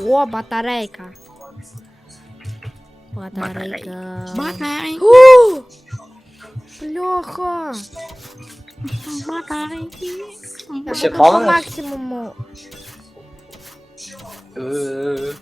О, батарейка. Батарейка. Батарей. О! Бляха. Батарейки. Ще буду по максимуму. Е.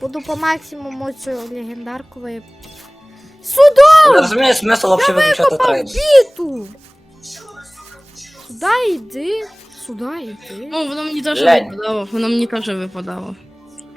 Буду по максимуму цю легендарку вип... Сюда! Не розумію смисл взагалі виключати трейд. біту! Сюда йди. Сюда йди. Ну, воно мені теж Лень. випадало. Воно мені теж випадало.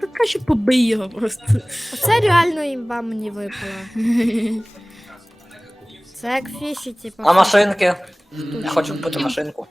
Та краще побий його просто. Оце реально імба мені випала. Це як фіші, типу. А машинки? Я хочу купити машинку.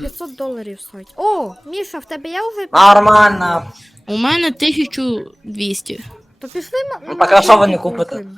500 доларів стоїть. О, Міша, в тебе є вже? Нормально. У мене 1200. То пішли ма- Ну, так, а що ви не машинку купите? купимо.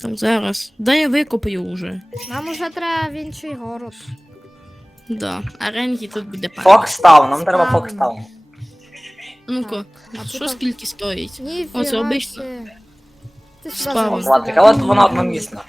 Так, зараз. Да я викопаю вже. Нам уже треба в інший город. Да. А ренгі тут буде пара. Фокстаун, нам треба. Фокстаун. Ну-ка, А що скільки стоїть? Ніфіга Оце обично. Ти сюди Ладно, але вона одномісна.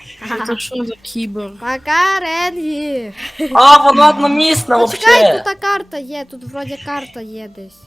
Це що за кібер? Пока, Ренгі. А, вона одномісна Почекай, вообще. тут карта є, тут вроді карта є десь.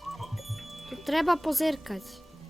Тут треба позиркати.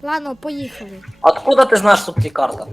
Ладно, поїхали. Откуда ти знаєш, тут є карта?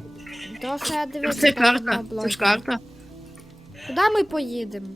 То, що я дивився Це там на карта. Це ж карта. Куди ми поїдемо?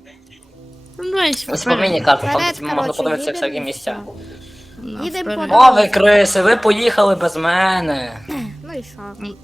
Ну, давай Ось по мені карта, там Вперед, тобі можна подивитися їдемо всякі і місця. Їдемо вперед. по- О, ви криси, ви поїхали без мене. Ну і що? Ну,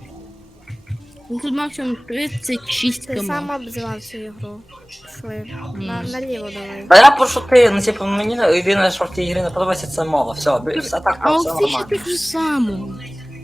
Тут максимум 36 Ти км. сам обзивав цю ігру. Пішли. На, наліво давай. Та я пошутив, ну типу, мені не- єдине, що в тій грі не подобається, це мова. Все, бі- все так, А все у фіші нормально. так же само.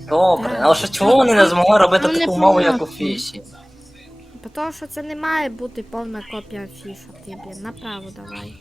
Добре, але що чому вони не змогли робити Ну, таку мову, як у непонятно. фіші? Тому що це не має бути повна копія фіша, ти, блін, направо давай.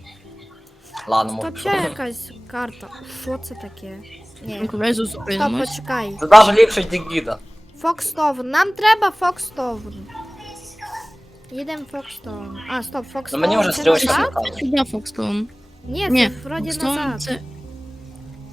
Ладно, Тут взагалі якась карта. Що це таке? Ні. Ну, давай Стоп, зупинимось. почекай. Це навіть ліпше Дігіда. Фокстовн. Нам треба Фокстовн. Їдемо Фокстовн. А, стоп, Ну Фокстовн. мені вже це стрілочка назад? Сюди. Ні, Ні, це вроді назад. це...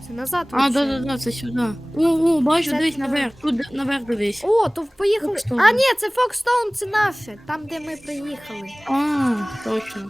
Це назад. А, да, да, да, це сюди. О, о, бачу, Це дивись наверх. Тут наверх дивись. О, то поїхали. Фокстовн. А, ні, це Фокстоун, це наше. Там, де ми приїхали. А, точно.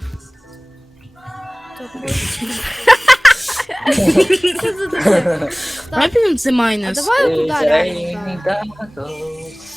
То по- Що це таке? Давай підемо це А майнес. давай туди реально.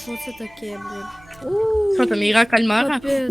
Що це таке, блін? У, Що там, ігра кальмара? Капець.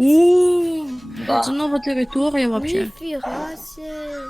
Це нова територія вообще. Ніфіга себе.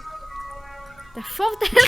Та що в тебе?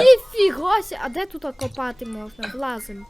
Ніфіга себе. А де тут копати можна? Влазим.